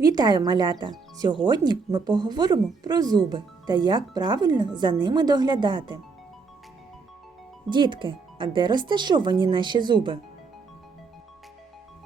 Вітаю, малята! Сьогодні ми поговоримо про зуби та як правильно за ними доглядати. Дітки, а де розташовані наші зуби?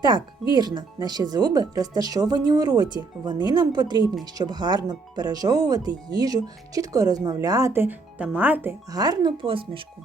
Так, вірно, наші зуби розташовані у роті. Вони нам потрібні, щоб гарно пережовувати їжу, чітко розмовляти та мати гарну посмішку.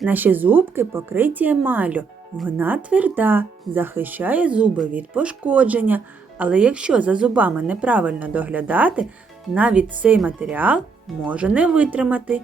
Наші зубки покриті емаллю. Вона тверда, захищає зуби від пошкодження, але якщо за зубами неправильно доглядати, навіть цей матеріал може не витримати.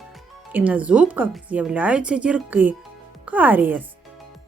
І на зубках з'являються дірки карієс.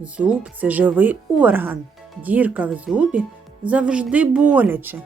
Зуб це живий орган. Дірка в зубі завжди боляче.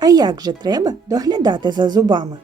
А як же треба доглядати за зубами?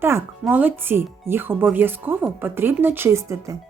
Так, молодці, їх обов'язково потрібно чистити.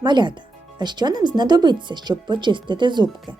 Малята, а що нам знадобиться, щоб почистити зубки?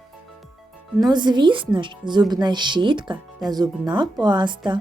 Ну, звісно ж, зубна щітка та зубна паста.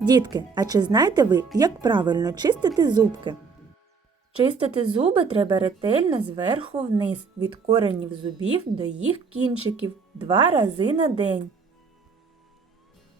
Дітки, а чи знаєте ви, як правильно чистити зубки? Чистити зуби треба ретельно зверху вниз, від коренів зубів до їх кінчиків два рази на день.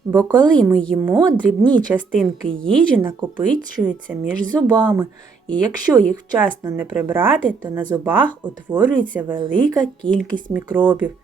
Бо коли ми їмо, дрібні частинки їжі накопичуються між зубами, і якщо їх вчасно не прибрати, то на зубах утворюється велика кількість мікробів,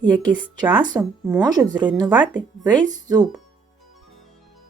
які з часом можуть зруйнувати весь зуб.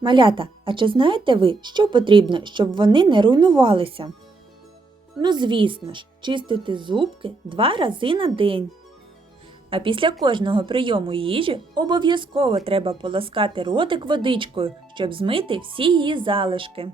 Малята, а чи знаєте ви, що потрібно, щоб вони не руйнувалися? Ну, звісно ж, чистити зубки два рази на день. А після кожного прийому їжі обов'язково треба полоскати ротик водичкою, щоб змити всі її залишки.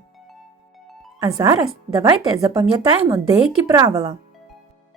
А зараз давайте запам'ятаємо деякі правила.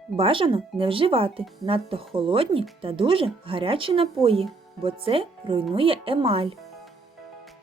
Бажано не вживати надто холодні та дуже гарячі напої, бо це руйнує емаль.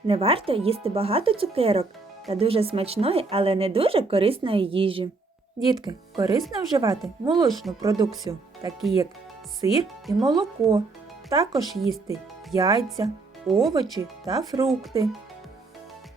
Не варто їсти багато цукерок та дуже смачної, але не дуже корисної їжі. Дітки, корисно вживати молочну продукцію, такі як сир і молоко, також їсти яйця, овочі та фрукти.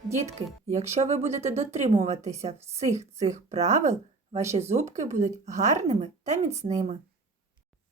Дітки, якщо ви будете дотримуватися всіх цих правил, ваші зубки будуть гарними та міцними.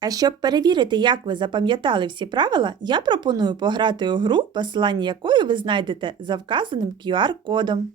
А щоб перевірити, як ви запам'ятали всі правила, я пропоную пограти у гру, посилання якої ви знайдете за вказаним QR-кодом.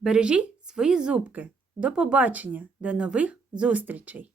Бережіть свої зубки. До побачення, до нових зустрічей!